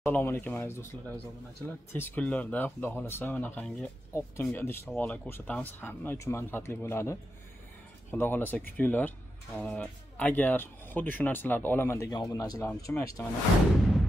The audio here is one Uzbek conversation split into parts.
assalomu alaykum aziz do'stlar aziz obunachilar. Tez kunlarda xudo xohlasa bunaqangi optimga idish tovoqlar ko'rsatamiz. Hamma uchun manfaatli bo'ladi. Xudo xohlasa kutinglar. Agar xuddi shu narsalarni olaman degan obunachilarimiz uchun mana shu yerda mana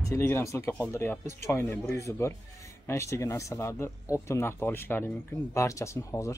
telegram silka qoldiryapmiz. Choyni bir yuz bir. Mana shudagi narsalarni optim narxda olishlari mumkin. Barchasini hozir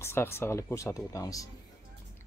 qisqa qisqa qilib ko'rsatib o'tamiz.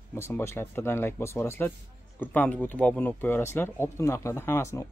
Bo'lmasam boshlatdan layk bosib yuborasizlar. Gruppamizga o'tib obuna bo'lib qo'yaverasizlar. Optim narxlarda hammasini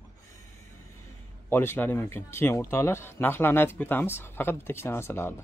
olishlari mumkin. Keyin o'rtoqlar narxlarni aytib o'tamiz. Faqat bitta ikkita narsalarni.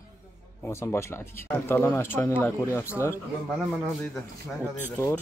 Bo'lmasam boshladik o'rtoqlar mana shu choynilar ko'ryapsizlar. Mana mana deydi. O'ttiz to'rt.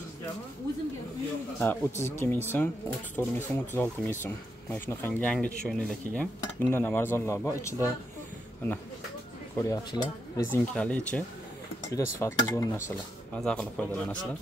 Ha o'ttiz ikki ming so'm o'ttiz to'rt ming so'm o'ttiz olti ming so'm. Mana shunaqangi yangi choynilar kelgan. Bundan ham arzonlar bor. Ichida mana ko'ryapsizlar. Rezinkali ichi. Juda sifatli zo'r narsalar. Maza qilib foydalanasizlar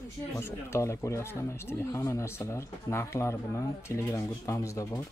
mana shu ko'ryapsizlar mana shu hamma narsalar narxlari bilan telegram gruppamizda bor.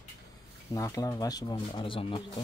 Narxlar vashi bomba arzon narxda.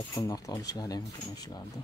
Optim narxda olishlari mumkin mana shularni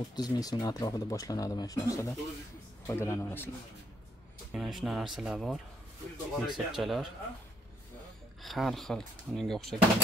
o'ttiz ming so'm atrofida boshlanadi mana shu narsalar. Foydalanaverasizlar mana shunaqa narsalar bor. Mirsatchalar har xil unga o'xshagan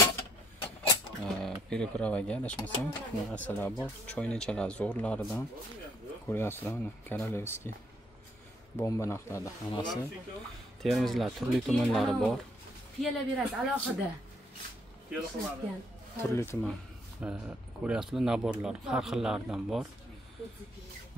e, переправаga adashmasam narsalar bor. Choynachalar zo'rlaridan ko'ryapsizlar mana королевский bomba narxlarda hammasi. Termizlar turli tumanlari bor. piyola beradi alohida. Turli tuman ko'ryapsizlar naborlar har xillaridan bor.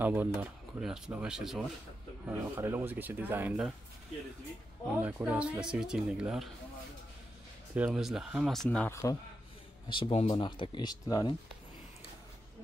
Naborlar ko'ryapsizlar вообще zo'r qaranglar o'zgacha dizaynda mana ko'ryapsizlar svetильникlar termizlar hammasi narxi. Mana shu bomba narxda eshitdilaring.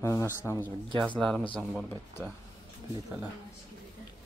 Mana narsalarimiz bor gazlarimiz ham bor bu yerda. Plitalar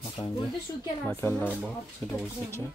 bunaqangi makallar bor juda o'zgacha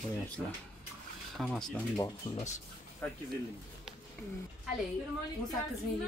ko'ryapsizlar hammasidan bor xullas haligi o'n sakkiz ming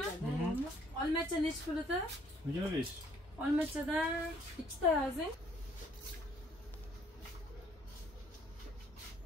olmacha nechi pul edi yigirma besh olmachadan ikkita yozing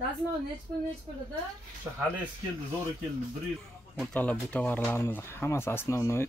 dazmol nechi pul nechi pul edi halesi keldi zo'ri keldi bir yuz o'rtoqlar bu tovarlarimiz hammasi основной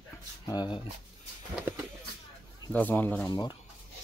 dazmollar ham bor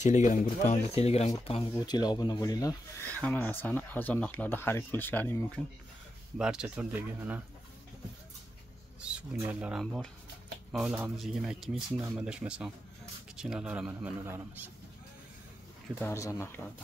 telegram gruppamizga telegram gruppamizga o'tinglar obuna bo'linglar. Hamma narsani arzon narxlarda xarid qilishlaring mumkin. Barcha turdagi mana suvenirlar ham bor. Ularimiz yigirma ikki ming so'mdan adashmasam kichkinalari mana bularimiz juda arzon narxlarda.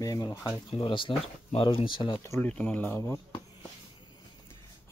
Bemalol xarid qilaverasizlar мороженныйsalar turli tumanlari bor.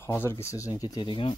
Hozirgi sezon ketadigan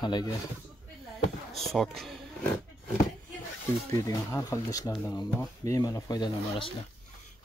haligi sok. Quyib beradigan har xil idishlardan ham bor bemalol foydalanaverasizlar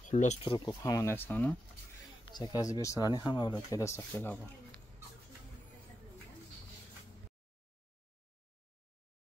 xullas turib ko'p hamma narsani zakaz bersalaring hamma viloyatga dostavkalar bor